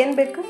ಏನು ಬೇಕು?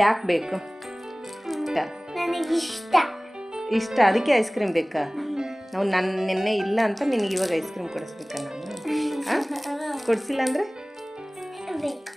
ಯಾಕೆ ಬೇಕು? ಇಷ್ಟ ಇಷ್ಟ ಅದಕ್ಕೆ ಐಸ್ ಕ್ರೀಮ್ ಬೇಕಾ? ನಾವು ನನ್ನ ನಿನ್ನೆ ಇಲ್ಲ ಅಂತ ನಿನಗೆ ಇವಾಗ ಐಸ್ ಕ್ರೀಮ್ ಕೊಡಿಸ್ಬೇಕಾ ನಾನು? ಕೊಡಿಸಿಲ್ಲ ಅಂದರೆ? ಬೇಕು.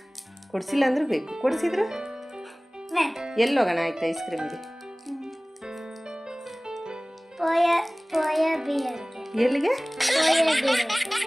ಕೊಡಿಸಿಲ್ಲ ಅಂದ್ರೆ ಬೇಕು. ಕೊಡಿಸಿದ್ರೆ? ಬೇಡ ಎಲ್ಲಿ ಹೋಗೋಣ ಆಯ್ತು ಐಸ್ ಕ್ರೀಮ್ಗೆ? ಪೋಯ ಪೋಯ ಬಿಯರ್ಗೆ ಎಲ್ಲಿಗೆ?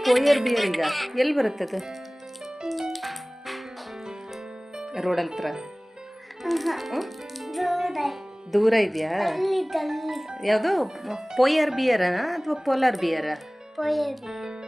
ಕೊಯ್ಯರ್ ಬಿಯರ್ ಈಗ ಎಲ್ಲಿ ಅದು? ರೋಡ್ ಹತ್ರ. ದೂರ ಇದೆಯಾ? ಯಾವುದು? ಪೋಯರ್ ಬಿಯರಾ ಅಥವಾ ಪೋಲಾರ್ ಬಿಯರ?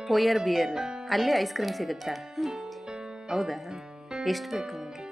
Polar Bear. ಅಲ್ಲಿ ಐಸ್ ಕ್ರೀಮ್ ಸಿಗುತ್ತಾ? ಹೌದಾ? ಎಷ್ಟು ಬೇಕು ನಿಮಗೆ?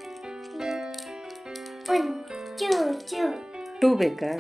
ಟೂ ಬೇಕಾ?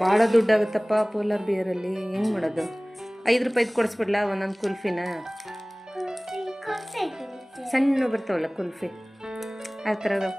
ಭಾಳ ದುಡ್ಡಾಗುತ್ತಪ್ಪ ಪೋಲಾರ್ ಬಿಯರಲ್ಲಿ. ಹೆಂಗೆ ಮಾಡೋದು? ಐದು ರೂಪಾಯಿದು ಕೊಡಿಸ್ಬಿಡ್ಲಾ ಒಂದೊಂದು ಕುಲ್ಫಿನ? ಸಣ್ಣ ಬರ್ತಾವಲ್ಲ ಕುಲ್ಫಿ. ಆ ಚಿಕ್ಕ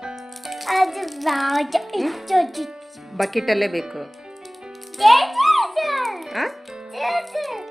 ಬಕೆಟಲ್ಲೇ ಬೇಕು.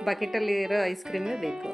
ಬಕೆಟಲ್ಲಿ ಇರೋ ಐಸ್ ಕ್ರೀಮೇ ಬೇಕು.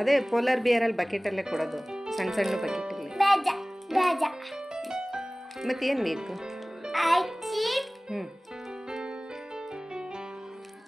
ಅದೇ ಪೋಲಾರ್ ಬಿಯರಲ್ಲಿ ಬಕೆಟಲ್ಲೇ ಕೊಡೋದು. ಸಣ್ಣ ಸಣ್ಣ ಬಕೆಟಲ್ಲಿ. ಮತ್ತೇನು ಬೇಕು?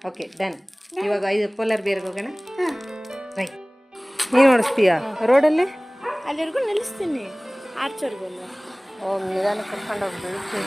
ಓಕೆ ಡನ್ ಇವಾಗ ಐದು ಪೋಲಾರ್ ಬೇರೆಗೆ ಹೋಗೋಣ? ರೈಟ್ ನೀನು ಓಡಿಸ್ತೀಯಾ ರೋಡಲ್ಲಿ ಅಲ್ಲಿವರೆಗೂ ನಿಲ್ಲಿಸ್ತೀನಿ. ಆರ್ಚರ್ಗೂ ಓ ನಿಧಾನ ಕರ್ಕೊಂಡು ಹೋಗ್ಬೇಕು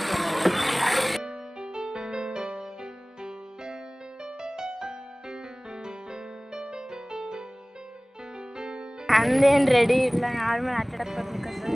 ಅಂದೇನು ರೆಡಿ ಇಲ್ಲ. ನಾರ್ಮಲ್ ಆಟ ಆಡಕ್ಕೆ ಬರ್ಬೇಕಂದ್ರೆ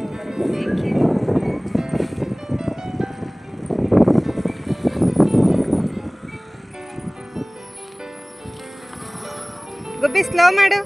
ಸ್ಲೋ ಮಾಡು.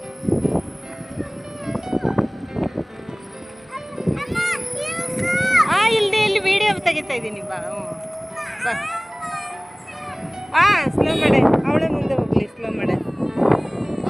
ಆ ಇಲ್ಲದೆ ಇಲ್ಲಿ ವಿಡಿಯೋ ತೆಗಿತಾ ಇದ್ದೀನಿ, ಬಾ, ಹ್ಞೂ. ಬಾ. ಹಾಂ ಸ್ಲೋ ಮಾಡೆ. ಅವಳೇ ಮುಂದೆ ಹೋಗ್ಲಿ ಸ್ಲೋ ಮಾಡೆ.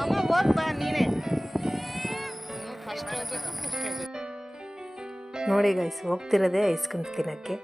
ಅಮ್ಮ, ಹೋಗ್ ಬಾ, ನೀನೇ. ನೋಡಿ ಗೈಸ್ ಹೋಗ್ತಿರೋದೇ ಐಸ್ ಕ್ರೀಮ್ ತಿನ್ನೋಕ್ಕೆ.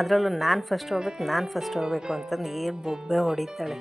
ಅದರಲ್ಲೂ ನಾನು ಫಸ್ಟ್ ಹೋಗ್ಬೇಕು, ನಾನು ಫಸ್ಟ್ ಹೋಗ್ಬೇಕು ಅಂತಂದು ಏನು ಬೊಬ್ಬೆ ಹೊಡಿತಾಳೆ.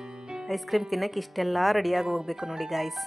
ಐಸ್ ಕ್ರೀಮ್ ತಿನ್ನೋಕ್ಕೆ ಇಷ್ಟೆಲ್ಲ ರೆಡಿಯಾಗಿ ಹೋಗ್ಬೇಕು ನೋಡಿ ಗಾಯ್ಸ್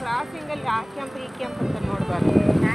ಕ್ರಾಸಿಂಗಲ್ಲಿ ಆ ಕ್ಯಾಂಪ್ ಈ ಕ್ಯಾಂಪ್ ಅಂತ ನೋಡಬಾರ್ದು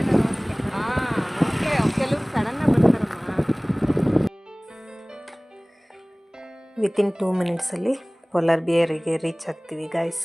ವಿತಿನ್ ಟೂ ಮಿನಿಟ್ಸಲ್ಲಿ ಪೋಲಾರ್ ಬಿಯರಿಗೆ ರೀಚ್ ಆಗ್ತೀವಿ ಗಾಯ್ಸ್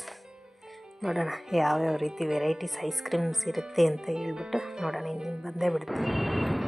ನೋಡೋಣ, ಯಾವ್ಯಾವ ರೀತಿ ವೆರೈಟೀಸ್ ಐಸ್ ಕ್ರೀಮ್ಸ್ ಇರುತ್ತೆ ಅಂತ ಹೇಳ್ಬಿಟ್ಟು ನೋಡೋಣ, ಇನ್ನೇನು ಬಂದೇ ಬಿಡ್ತೀವಿ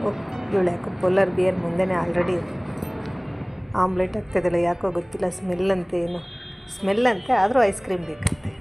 ಓ, ಇವಳು ಯಾಕೋ ಪೋಲಾರ್ ಬಿಯರ್ ಮುಂದೆನೇ ಆಲ್ರೆಡಿ ಆಮ್ಲೆಟ್ ಆಗ್ತದಲ್ಲ ಯಾಕೋ ಗೊತ್ತಿಲ್ಲ ಸ್ಮೆಲ್ ಅಂತ ಏನು. ಸ್ಮೆಲ್ ಅಂತೆ, ಆದರೂ ಐಸ್ ಕ್ರೀಮ್ ಬೇಕಂತೆ.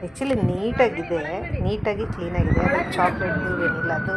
ಆ್ಯಕ್ಚುಲಿ ನೀಟಾಗಿದೆ, ನೀಟಾಗಿ ಕ್ಲೀನಾಗಿದೆ ಅದು ಚಾಕ್ಲೇಟು ಅದು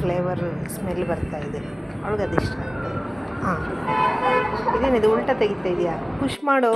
ಫ್ಲೇವರ್ ಸ್ಮೆಲ್ ಬರ್ತಾ ಇದೆ. ಅವಳಿಗೆ ಅದು ಇಷ್ಟ ಆಗ್ತದೆ ಹಾಂ. ಇದೇನಿದು ಉಲ್ಟಾ ತೆಗಿತಾ ಇದೆಯಾ? ಪುಷ್ ಮಾಡೋ.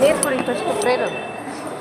ನೀರು ಕುಡಿ ಫಸ್ಟ್ ಪ್ರೇರು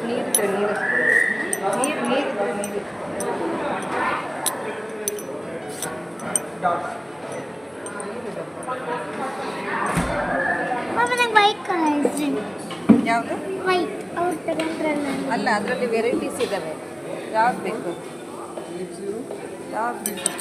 ನೀರಿದ್ರೆ ನೀರು ನೀರು ನೀರಿದ್ರೆ ನೀರು ಇದ್ರೆ. ನೀರು ಕಲರ್ ಐಸ್ ಯಾವುದು? ವೈಟ್ ಅವ್ರು ತಗೊಂಡ್ರಲ್ಲ ಅಲ್ಲ ಅದರಲ್ಲಿ ವೆರೈಟೀಸ್ ಇದ್ದಾವೆ ಯಾವ್ದು ಬೇಕು? ಯಾವ್ದು ಬೇಕು?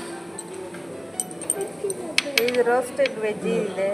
ಇದು ರೋಸ್ಟೆಡ್ ವೆಜ್ಜಿ ಇದೆ.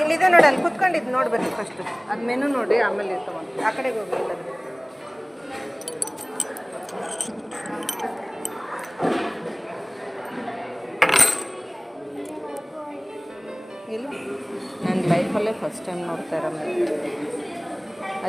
ಇಲ್ಲಿದೆ ನೋಡಿ ಅಲ್ಲಿ ಕುತ್ಕೊಂಡಿದ್ದು ನೋಡಿ ಬನ್ನಿ ಫಸ್ಟ್ ಅದು ಮೆನು ನೋಡಿ ಆಮೇಲೆ ತೊಗೊಂಡು. ಆ ಕಡೆಗೆ ಹೋಗಿ ಇಲ್ಲ. ನನ್ನ ಲೈಫಲ್ಲೇ ಫಸ್ಟ್ ಟೈಮ್ ನೋಡ್ತಾ ಇರೋ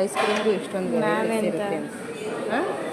ಐಸ್ ಕ್ರೀಮ್ಗೂ ಇಷ್ಟೊಂದು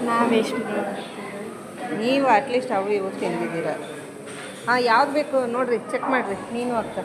ನಾವೆಷ್ಟು ನೀವು ಅಟ್ಲೀಸ್ಟ್ ಅವು ಇವು ತಿಂದಿದ್ದೀರ ಹಾಂ ಯಾವ್ದು ಬೇಕು ನೋಡ್ರಿ ಚೆಕ್ ಮಾಡಿರಿ ನೀನು ಅಕ್ಕ.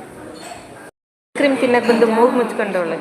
ಕ್ರೀಮ್ ತಿನ್ನಕ್ಕೆ ಬಂದು ಮೂಗು ಮುಚ್ಕೊಂಡವಳೆ.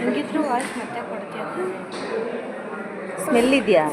ಹಿಂಗಿದ್ರು ವಾಯ್ಸ್ ಮತ್ತೆ ಕೊಡ್ತೀಯ? ಸ್ಮೆಲ್ ಇದೆಯಾ?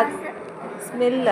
ಅದು ಸ್ಮೆಲ್ಲ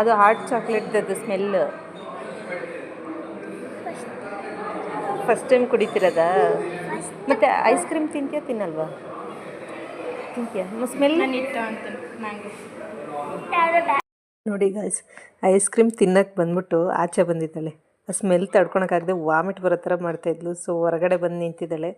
ಅದು ಹಾಟ್ ಚಾಕ್ಲೇಟ್ದದ್ದು ಸ್ಮೆಲ್ ಫಸ್ಟ್. ಟೈಮ್ ಕುಡಿತಿರೋದಾ? ಮತ್ತು ಐಸ್ ಕ್ರೀಮ್ ತಿಂತೀಯ ತಿನ್ನಲ್ವಾ? ತಿಂತೀಯ ಸ್ಮೆಲ್ ನೋಡಿ ಗಾಯ್ಸ್ ಐಸ್ ಕ್ರೀಮ್ ತಿನ್ನಕ್ಕೆ ಬಂದ್ಬಿಟ್ಟು ಆಚೆ ಬಂದಿದ್ದಾಳೆ. ಆ ಸ್ಮೆಲ್ ತಡ್ಕೊಳಕ್ಕಾಗದೆ ವಾಮಿಟ್ ಬರೋ ಥರ ಮಾಡ್ತಾಯಿದ್ಲು ಸೊ ಹೊರಗಡೆ ಬಂದು ನಿಂತಿದ್ದಾಳೆ.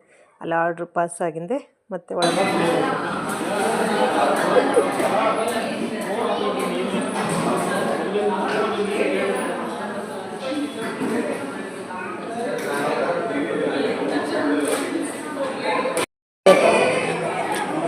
ಅಲ್ಲಿ ಆರ್ಡ್ರ್ ಪಾಸ್ ಆಗಿಂದೆ ಮತ್ತೆ ಒಳಗೆ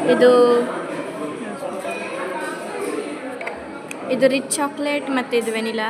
ಇದು ಇದು ರಿಚ್ ಚಾಕ್ಲೇಟ್ ಮತ್ತು ಇದು vanilla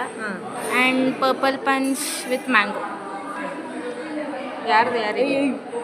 and purple punch with mango ಯಾರ್ದು ಯಾರು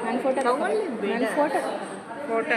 ನನ್ನ ಫೋಟೋ ನನ್ನ ಫೋಟೋ ಫೋಟೋ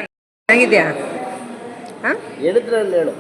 ಚೆನ್ನಾಗಿದೆಯಾ? ಹಾಂ? ಹೇಳಿದ್ರಲ್ಲಿ ಹೇಳು.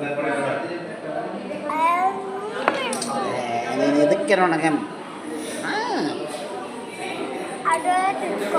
ನೀನು ಇದಕ್ಕೆ ನೋಡೋಣ ಹಾಂ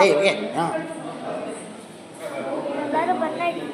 ಏ ಹಾಂ.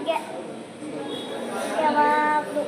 ಹಿಂಗೆ ಯಾವಾಗಲೂ.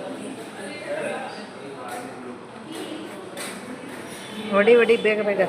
ಹೊಡಿ ಹೊಡಿ ಬೇಗ ಬೇಗ.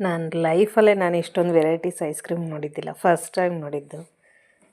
ನಾನು ಲೈಫಲ್ಲೇ ನಾನು ಇಷ್ಟೊಂದು ವೆರೈಟೀಸ್ ಐಸ್ ಕ್ರೀಮ್ ನೋಡಿದ್ದಿಲ್ಲ. ಫಸ್ಟ್ ಟೈಮ್ ನೋಡಿದ್ದು.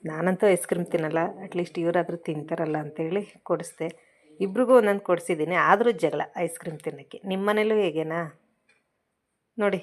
ನಾನಂತೂ ಐಸ್ ಕ್ರೀಮ್ ತಿನ್ನಲ್ಲ. ಅಟ್ಲೀಸ್ಟ್ ಇವರಾದರೂ ತಿಂತಾರಲ್ಲ ಅಂತೇಳಿ ಕೊಡಿಸ್ದೆ. ಇಬ್ರಿಗೂ ಒಂದೊಂದು ಕೊಡಿಸಿದ್ದೀನಿ. ಆದರೂ ಜಗಳ ಐಸ್ ಕ್ರೀಮ್ ತಿನ್ನೋಕ್ಕೆ. ನಿಮ್ಮ ಮನೇಲೂ ಹೇಗೇನಾ? ನೋಡಿ.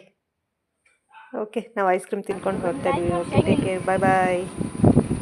ಓಕೆ ನಾವು ಐಸ್ ಕ್ರೀಮ್ ತಿನ್ಕೊಂಡು ಹೋಗ್ತಾ ಇದೀವಿ. Okay take care bye bye